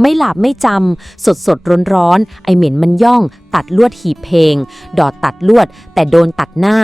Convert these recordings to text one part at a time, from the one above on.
ไม่หลับไม่จำสดสดร้อนร้อนไอเหม็นมันย่อง ตัดลวดหีบเพลง ดอดตัดลวด แต่โดนตัดหน้า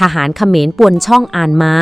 ทหารเขมรปวนช่องอ่านม้า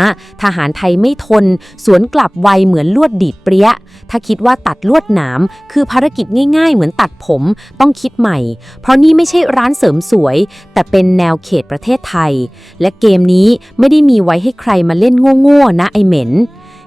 ทหารไทยไม่ทน สวนกลับไวเหมือนลวดดีดเปรี้ย ถ้าคิดว่าตัดลวดหนาม คือภารกิจง่ายๆ เหมือนตัดผม ต้องคิดใหม่ เพราะนี่ไม่ใช่ร้านเสริมสวย แต่เป็นแนวเขตประเทศไทย และเกมนี้ไม่ได้มีไว้ให้ใครมาเล่นโง่ๆนะไอเหม็น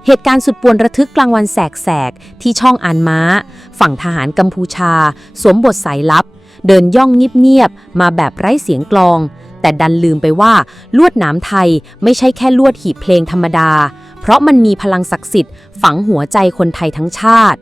เหตุการณ์สุดปวนระทึกกลางวันแสกๆ ที่ช่องอานม้า ฝั่งทหารกัมพูชา สวมบทสายลับ เดินย่องเงียบๆ มาแบบไร้เสียงกลอง แต่ดันลืมไปว่าลวดหนามไทยไม่ใช่แค่ลวดหีบเพลงธรรมดา เพราะมันมีพลังศักดิ์สิทธิ์ฝังหัวใจคนไทยทั้งชาติ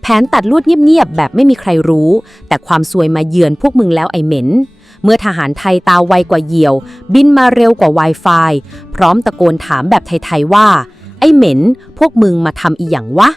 แผนตัดลวดเงียบๆ แบบไม่มีใครรู้ แต่ความซวยมาเยือนพวกมึงแล้วไอเหม็นเมื่อทหารไทยตาไวกว่าเหยี่ยว บินมาเร็วกว่า Wi-Fi พร้อมตะโกนถามแบบไทย ๆ ว่า ไอ้เหม็น พวกมึงมาทำอีหยังวะ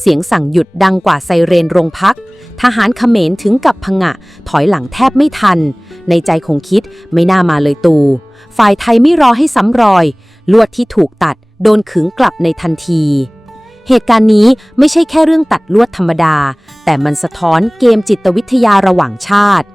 เสียงสั่งหยุดดังกว่าไซเรนโรงพัก ทหารเขมรถึงกับพงะ ถอยหลังแทบไม่ทัน ในใจคงคิดไม่น่ามาเลยตู ฝ่ายไทยไม่รอให้ซ้ำรอย ลวดที่ถูกตัด โดนขึงกลับในทันทีเหตุการณ์นี้ไม่ใช่แค่เรื่องตัดลวดธรรมดา แต่มันสะท้อนเกมจิตวิทยาระหว่างชาติ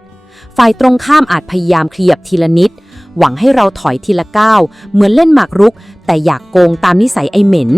ฝ่ายตรงข้ามอาจพยายามเคลียบทีละนิด หวังให้เราถอยทีละก้าวเหมือนเล่นหมากรุก แต่อยากโกงตามนิสัยไอเหม็น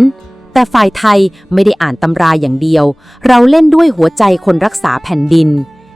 แต่ฝ่ายไทยไม่ได้อ่านตำราอย่างเดียว เราเล่นด้วยหัวใจคนรักษาแผ่นดิน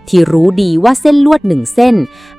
ที่รู้ดีว่าเส้นลวดหนึ่งเส้น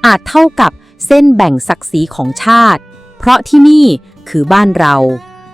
อาจเท่ากับเส้นแบ่งศักดิ์ศรีของชาติ เพราะที่นี่คือบ้านเรา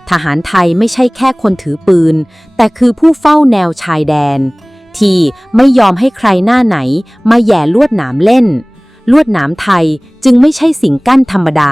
ทหารไทยไม่ใช่แค่คนถือปืน แต่คือผู้เฝ้าแนวชายแดน ที่ไม่ยอมให้ใครหน้าไหนมาแย่ลวดหนามเล่น ลวดหนามไทยจึงไม่ใช่สิ่งกั้นธรรมดา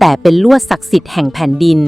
แต่เป็นลวดศักดิ์สิทธิ์แห่งแผ่นดิน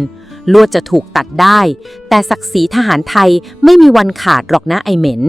ลวดจะถูกตัดได้ แต่ศักดิ์ศรีทหารไทยไม่มีวันขาดหรอกนะไอเหม็น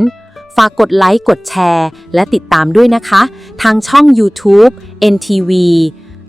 ฝากกดไลค์กดแชร์ และติดตามด้วยนะคะ ทางช่อง YouTube NTV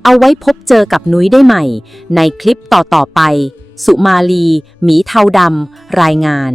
เอาไว้พบเจอกับนุ้ยได้ใหม่ ในคลิปต่อๆไป สุมาลี หมีเทาดำรายงาน